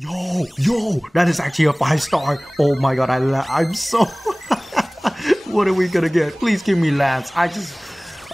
Yo, yo, that is actually a five star. Oh my god, I I'm so. what are we gonna get? Please give me Lance. I just,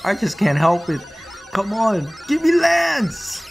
I just can't help it. Come on, give me Lance.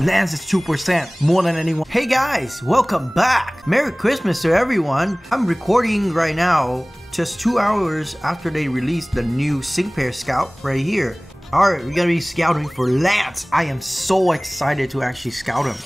Lance is 2%, more than anyone. Hey guys, welcome back. Merry Christmas to everyone. I'm recording right now, just two hours after they released the new Sync Pair Scout right here. Alright, we're gonna be scouting for Lance. I am so excited to actually scout him.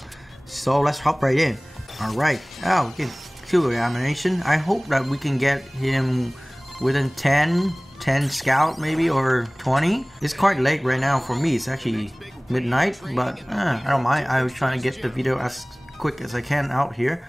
So let's hop right in. Alright, oh, we can do the animation. I hope that we can get him within 10, 10 scout maybe, or 20. It's quite late right now for me. It's actually midnight, but uh, I don't mind. I was trying to get the video as quick as I can out here.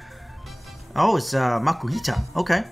Oh, it's uh, Makuhita. Okay.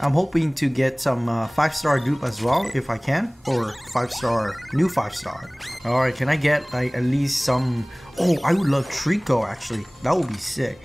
I'm hoping to get some 5-star uh, dupe as well, if I can. Or 5-star, new 5-star. Alright, can I get like at least some... Oh, I would love Trico actually. That would be sick.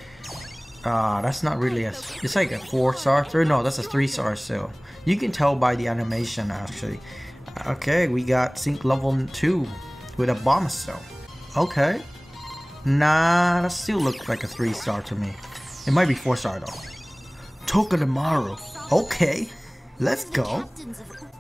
Uh, that's not really a... It's like a 4-star. Or no, that's a 3-star still. You can tell by the animation actually. Okay, we got Sync level 2 with a bomb stone. Okay. Nah, that still looks like a 3-star to me. It might be 4-star though. Togedemaru. Okay, let's go.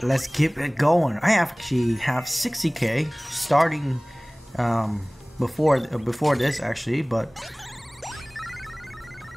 Let's keep it going. I actually have 60k starting um, before uh, before this actually, but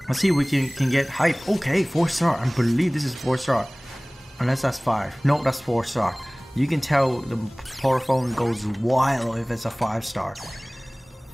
let's see if we can, can get hype. Okay, 4 star. I believe this is 4 star. Unless that's 5. No, that's 4 star. You can tell the phone goes wild if it's a 5 star.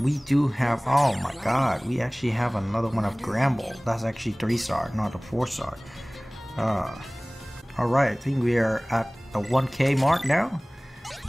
We do have, oh my god, we actually have another one of Gramble. That's actually 3 star, not a 4 star. Uh, Alright, I think we are at the 1k mark now.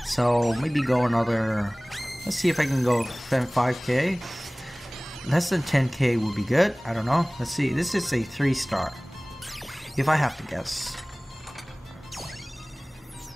So maybe go another, let's see if I can go 5k. Less than 10k would be good. I don't know. Let's see. This is a 3 star. If I have to guess.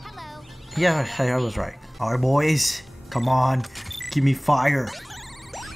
Hello. Yeah, I was right. Alright boys, come on. Give me fire.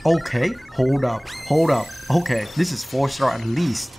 Okay, hold up, hold up. Okay, this is 4 star at least.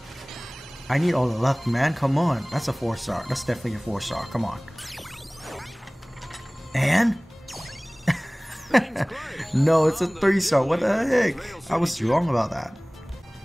I need all the luck, man. Come on. That's a 4 star. That's definitely a 4 star. Come on. And? no, it's a 3 star. What the heck? I was wrong about that.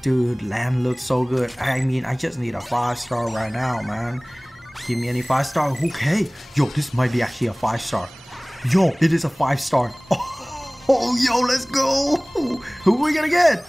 Dude, land looks so good. I mean, I just need a 5 star right now, man. Give me any 5 star. Okay. Yo, this might be actually a 5 star. Yo, it is a 5 star. Oh, yo, let's go. Who are we gonna get?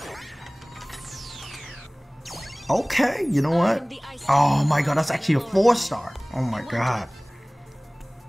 Okay, you know what? Oh my god, that's actually a 4 star. Oh my god.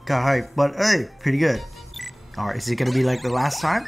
Got hype, but hey, pretty good. Alright, is it gonna be like the last time?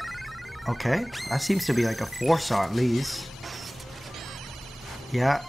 Okay, that seems to be like a 4 star at least. Yeah.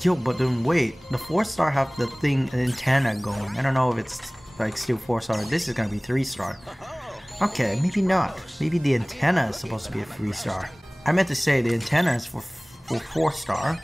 Yo, but then wait, the 4 star have the thing antenna going. I don't know if it's like still 4 star. This is gonna be 3 star. Okay, maybe not. Maybe the antenna is supposed to be a 3 star. I meant to say the antenna is for, for 4 star.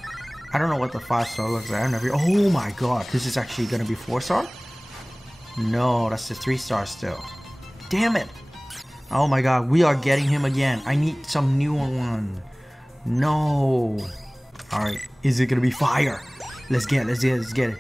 I don't know what the 5 star looks like. I never. Oh my god, this is actually gonna be 4 star? No, that's the 3 star still. Damn it! Oh my god, we are getting him again. I need some new one. No. Alright, is it gonna be fire? Let's get it, let's get it, let's get it.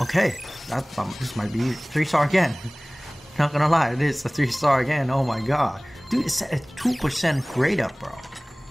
Okay, that, um, this might be 3 star again. Not gonna lie, it is a 3 star again. Oh my god. Dude, it's a 2% grade up, bro.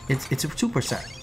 It's, it's a 2%.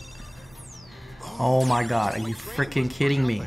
Oh my god, are you freaking kidding me?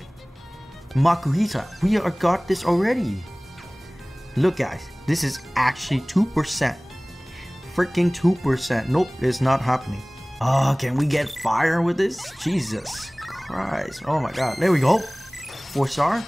Makuhita, we are got this already. Look guys, this is actually 2%. Freaking 2%. Nope, it's not happening. Oh, can we get fire with this? Jesus Christ. Oh my god, there we go. 4 star?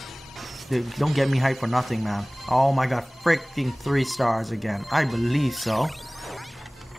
Dude, don't get me hyped for nothing, man. Oh my god, freaking 3 stars again. I believe so.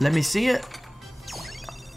Let me see it.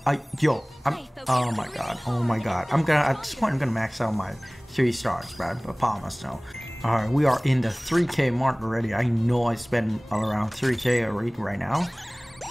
I, yo, I'm, oh my god, oh my god. I'm gonna, at this point, I'm gonna max out my three stars, but I promise no. Alright, we are in the 3k mark already. I know I spend around 3k a week right now.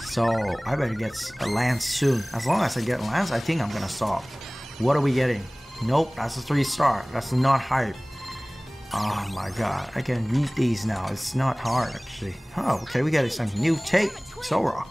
So, I better get a Lance soon. As long as I get Lance, I think I'm gonna stop. What are we getting? Nope, that's a 3 star. That's not hype. Oh my god, I can read these now. It's not hard, actually. Oh, okay, we got some new tape. Sora.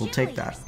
We'll take that.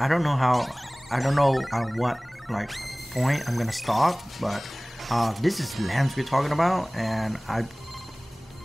I don't know how I don't know at what like point I'm gonna stop, but uh, this is Lance we're talking about, and I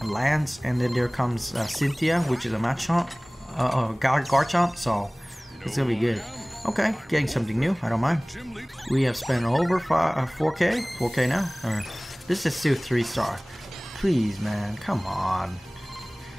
Lance, and then there comes uh, Cynthia, which is a Machamp, uh, uh Gar Garchomp, so it's gonna be good. Okay, getting something new. I don't mind. We have spent over five, uh, 4K, 4K now. Or, this is still three star. Please, man, come on.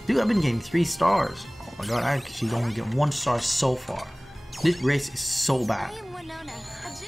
Dude, I've been getting three stars. Oh my god, I actually only get one star so far. This race is so bad.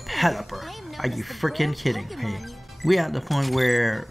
Pelipper, are you freaking kidding me? We at the point where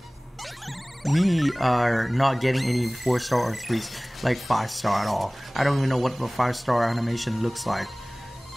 we are not getting any four star or three like five star at all. I don't even know what the five star animation looks like.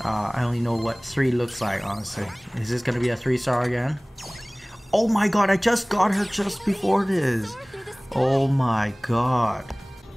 Uh, I only know what three looks like honestly. Is this gonna be a three star again? Oh my god, I just got her just before this. Oh my god.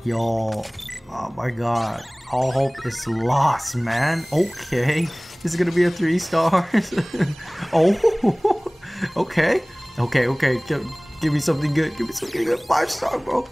Yo, oh my god. All hope is lost, man. Okay. Is it gonna be a three stars? oh, okay. Okay, okay. Give, give me something good. Give me something good. Five star, bro.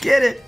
Get it.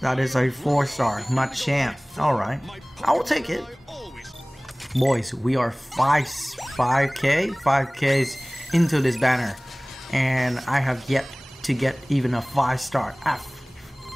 That is a four star. Machamp. Alright. I will take it. Boys, we are 5 5k, 5k's into this banner. And I have yet to get even a 5 star. Ah,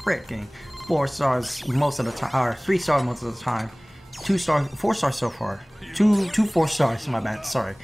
freaking 4 stars most of the time, or 3 stars most of the time. 2 stars, 4 stars so far. Two, two 4 stars, my bad, sorry.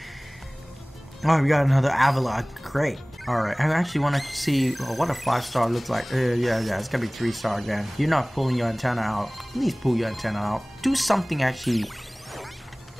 Oh, we got another Avalugg. Great. Alright, I actually want to see oh, what a 5 star looks like. Uh, yeah, yeah, it's gonna be 3 star again. You're not pulling your antenna out. Please pull your antenna out. Do something actually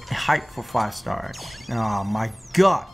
hype for 5 stars. Oh my god.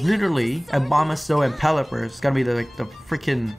Literally, Abomasnow and Pelipper is gonna be the, like, the freaking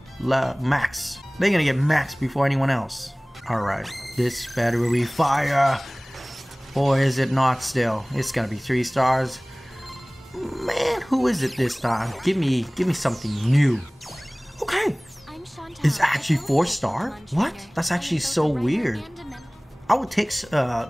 max. They're gonna get max before anyone else. Alright, this better be fire. Or is it not still? It's gonna be 3 stars. Man, who is it this time? Give me, give me something new. Okay. It's actually four star? What? That's actually so weird. I would take uh,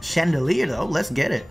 Chandelure though. Let's get it.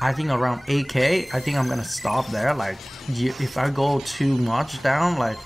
I think around 8k. I think I'm gonna stop there. Like, if I go too much down, like,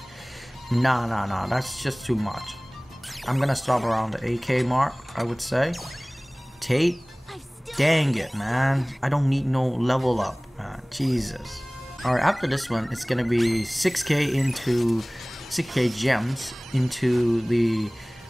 nah, nah, nah. That's just too much. I'm gonna stop around the 8k mark. I would say. Tate. Dang it, man. I don't need no level up. Uh, Jesus. Alright, after this one, it's gonna be 6k into 6k gems into the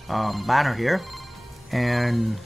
um, banner here. And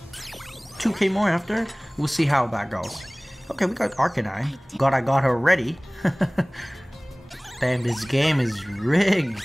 2k more after. We'll see how that goes. Okay, we got Arcanine. God, I got her ready. Damn, this game is rigged.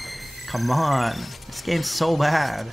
Come on. This game's so bad.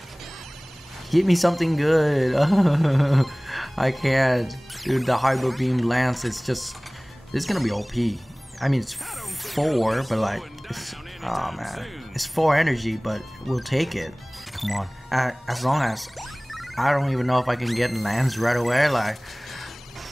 Give me something good. I can't. Dude, the Hyper Beam Lance is just is gonna be OP. I mean, it's four, but like, it's, oh man, it's four energy, but we'll take it. Come on, as long as I don't even know if I can get lands right away. Like,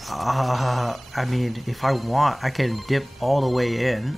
uh, I mean, if I want, I can dip all the way in.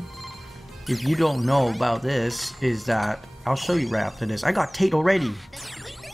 If you don't know about this, is that I'll show you right after this. I got Tate already.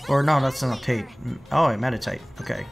Or no, that's not Tate. Oh, I Meditite. Okay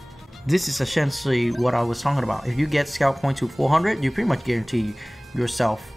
this is essentially what I was talking about. If you get scout point to 400, you pretty much guarantee yourself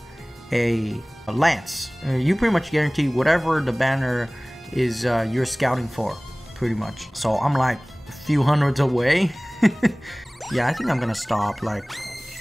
a, a lance. Uh, you pretty much guarantee whatever the banner is uh, you're scouting for, pretty much. So I'm like a few hundreds away. yeah, I think I'm gonna stop like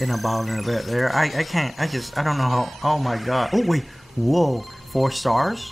in about in a bit there. I, I can't, I just, I don't know how, oh my god. Oh wait, whoa, four stars?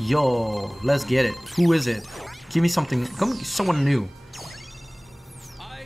Yo, let's get it. Who is it? Give me something, come someone new.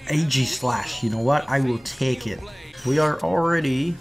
Aegislash, You know what? I will take it. We are already...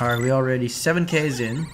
Alright, we already 7k's in.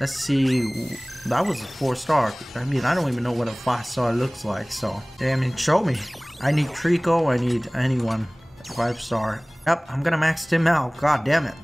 Let's see... That was a 4 star. I mean, I don't even know what a 5 star looks like, so... Damn it, show me. I need Trico, I need anyone. 5 star. Yep, I'm gonna max him out. God damn it.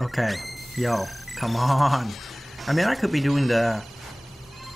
Okay. Yo, come on. I mean, I could be doing the...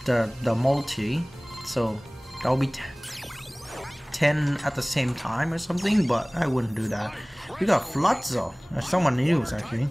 The, the multi. So, that'll be 10 at the same time or something, but I wouldn't do that. We got Flutzo. There's someone new, actually.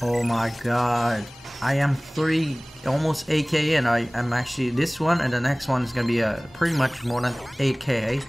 Oh my god. I am 3, almost 8k in. I am actually, this one and the next one is to be a pretty much more than 8k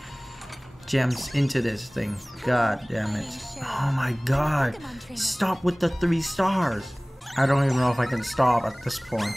gems into this thing. God damn it. Oh my god. Stop with the 3 stars. I don't even know if I can stop at this point.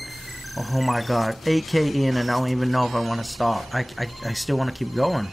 Oh my god. 8k in and I don't even know if I want to stop. I, I, I still want to keep going.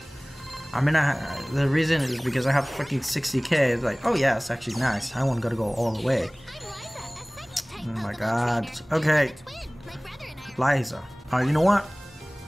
I mean, I, the reason is because I have fucking 60k. It's like, oh yeah, it's actually nice. I want to go all the way. Oh my god. Okay. Liza. Alright, you know what?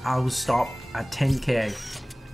I will stop at 10k.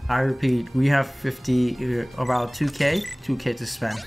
I repeat, we have 50, uh, about 2k, 2k to spend.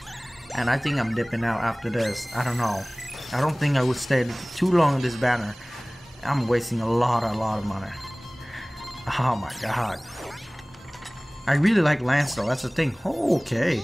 And I think I'm dipping out after this. I don't know. I don't think I would stay too long in this banner. I'm wasting a lot, a lot of money. Oh my god. I really like Lance though, that's the thing. Oh, okay.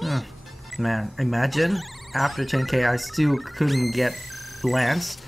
Hmm. Man, imagine after 10k I still couldn't get Lance.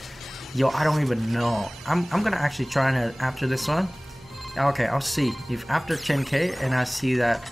Yo, I don't even know. I'm, I'm gonna actually try it after this one. Okay, I'll see. If after 10k and I see that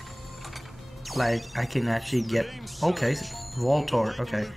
like I can actually get okay Voltorb okay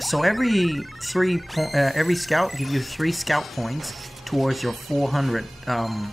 so every three point uh, every scout give you three scout points towards your 400 um,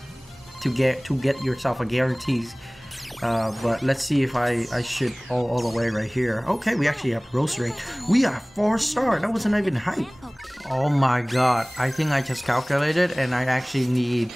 to get to get yourself a guarantees uh, but let's see if I, I should all, all the way right here. Okay, we actually have Roserade. We are 4 star. That wasn't even hype. Oh my god. I think I just calculated and I actually need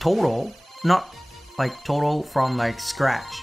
total, not like total from like scratch.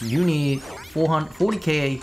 You need 440k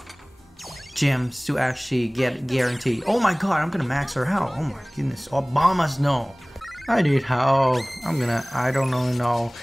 gems to actually get guaranteed. Oh my god, I'm gonna max her out. Oh my goodness. Abomasnow. I need help. I'm gonna, I don't really know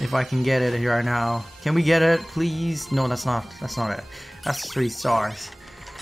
if I can get it right now. Can we get it, please? No, that's not, that's not it. That's three stars.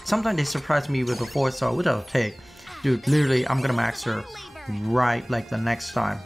Sometimes they surprise me with a four star, which I'll take. Dude, literally, I'm gonna max her right like the next time.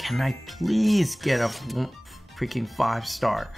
Can I please get a freaking five star?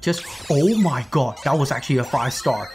Just, oh my god, that was actually a five star.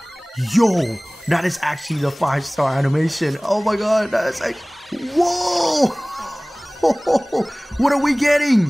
Yo, that is actually the five star animation. Oh my god, that is like, whoa! what are we getting?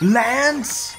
Lance?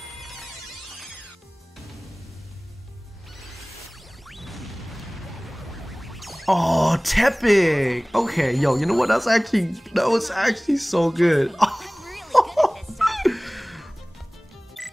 Oh, Tepig! Okay, yo, you know what? That's actually, that was actually so good.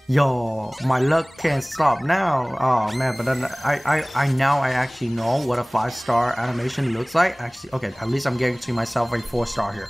Yo, my luck can't stop now. Oh man, but then I, I, I now I actually know what a five star animation looks like. Actually, okay, at least I'm getting to myself a four star here.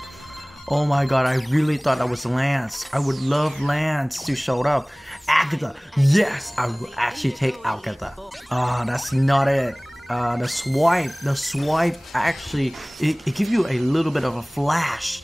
Oh my god, I really thought that was Lance. I would love Lance to show up. Agatha, yes, I will actually take Agatha. Ah, that's not it. Uh, the swipe, the swipe actually, it, it gives you a little bit of a flash.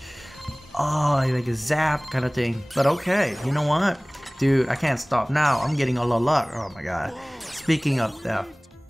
Oh, like a zap kind of thing. But okay, you know what? Dude, I can't stop now. I'm getting a lot of luck. Oh my god. Speaking of the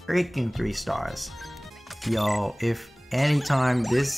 freaking three stars. Yo, if anytime this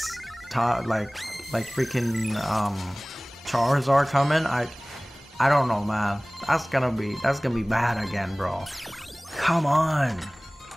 top like like freaking um Charizard coming, I I don't know man. That's gonna be that's gonna be bad again, bro. Come on.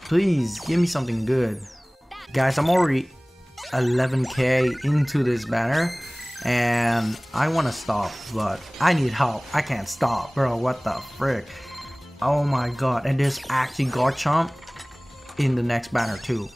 Please give me something good. Guys, I'm already 11k into this banner and I want to stop, but I need help. I can't stop, bro. What the frick? Oh my god, and there's actually Garchomp in the next banner too.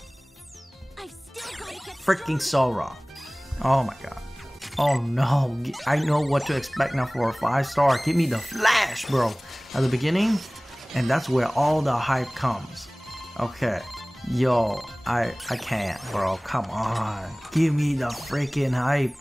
Freaking Solrock. Oh my god. Oh no, I know what to expect now for a 5 star. Give me the flash, bro. At the beginning, and that's where all the hype comes. Okay. Yo, I I can't, bro. Come on. Give me the freaking hype.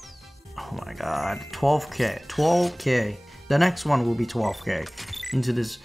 Oh my god. 12k. 12k. The next one will be 12k. Into this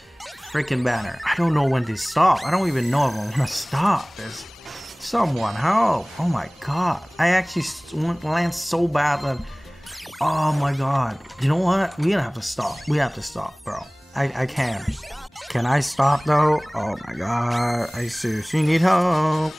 freaking banner. I don't know when to stop. I don't even know if I want to stop. There's Someone help! Oh my god. I actually want to land so bad that... Oh my god. You know what? We're gonna have to stop. We have to stop, bro. I, I can. Can I stop though? Oh my god. I seriously need help.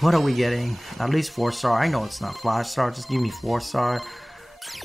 What are we getting? At least 4 star. I know it's not 5 star. Just give me 4 star.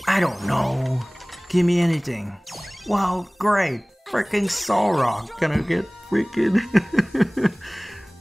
I don't know. Give me anything. Wow, great. Freaking Solrock. Gonna get freaking...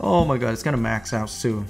Oh my god, it's gonna max out soon.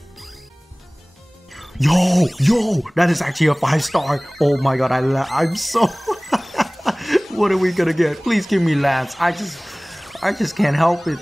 Yo, yo, that is actually a five star. Oh my god, I I'm so. what are we gonna get? Please give me Lance. I just, I just can't help it.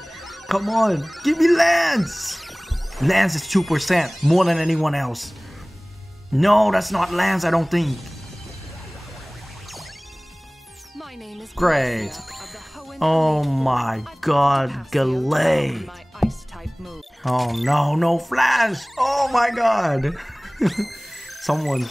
Come on, give me Lance. Lance is two percent more than anyone else. No, that's not Lance. I don't think. Great. Oh my god, Gallade. Oh no, no flash! Oh my god! Someone,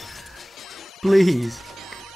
please,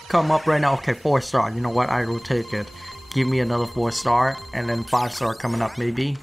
come up right now. Okay, 4 star. You know what? I will take it. Give me another 4 star and then 5 star coming up maybe.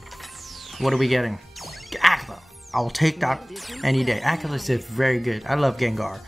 What are we getting? I will take that any day. Akla is very good. I love Gengar.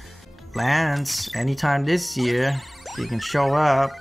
Lance, anytime this year, you can show up.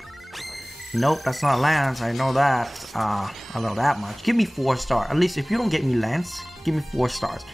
Nope, that's not Lance. I know that. Uh, I know that much. Give me four star. At least if you don't get me Lance, give me four stars.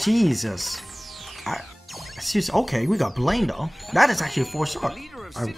Jesus. I, seriously, okay, we got Blaine though. That is actually a four star. I,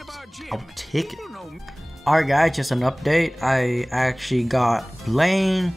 I'll take it. Alright guys, just an update. I actually got Blaine.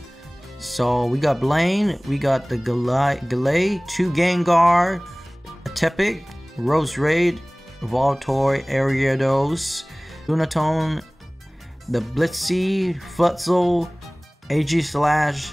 So we got Blaine, we got the Gallade, two Gengar, a Tepig, Roserade, Voltorb, Ariados, Lunatone, the Blissey, Futzel, AG Slash,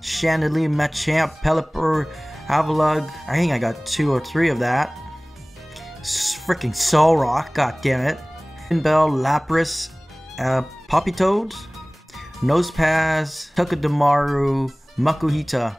Chandelure, Machamp, Pelipper, Avalugg. I think I got two or three of that. Freaking Solrock, god damn it. Bell, Lapras, uh, Poppy Toad, Nosepass, Togedemaru, Makuhita,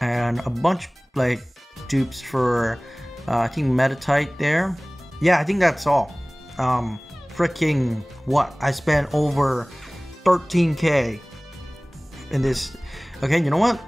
and a bunch like dupes for uh, I think Meditite there. Yeah, I think that's all. Um, freaking what? I spent over 13k in this. Okay, you know what?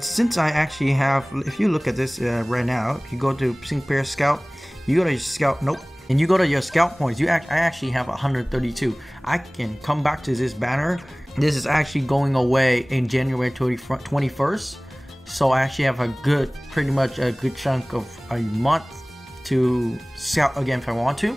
Since I actually have, if you look at this uh, right now, if you go to Sync Pair Scout, you go to your Scout, nope, and you go to your Scout points, you act, I actually have 132. I can come back to this banner. This is actually going away in January 20, 21st. So I actually have a good, pretty much a good chunk of a month to scout again if I want to.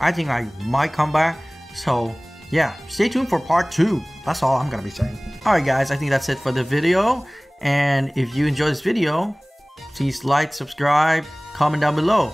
I think I might come back. So yeah, stay tuned for part two. That's all I'm gonna be saying. Alright guys, I think that's it for the video. And if you enjoyed this video, please like, subscribe, comment down below.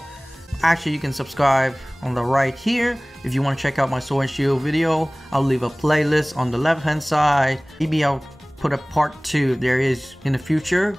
Actually, you can subscribe on the right here. If you want to check out my Sword and Shield video, I'll leave a playlist on the left hand side. Maybe I'll put a part two there is in the future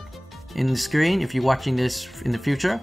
in the screen if you're watching this in the future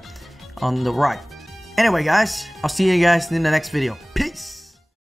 on the right. Anyway guys, I'll see you guys in the next video. Peace!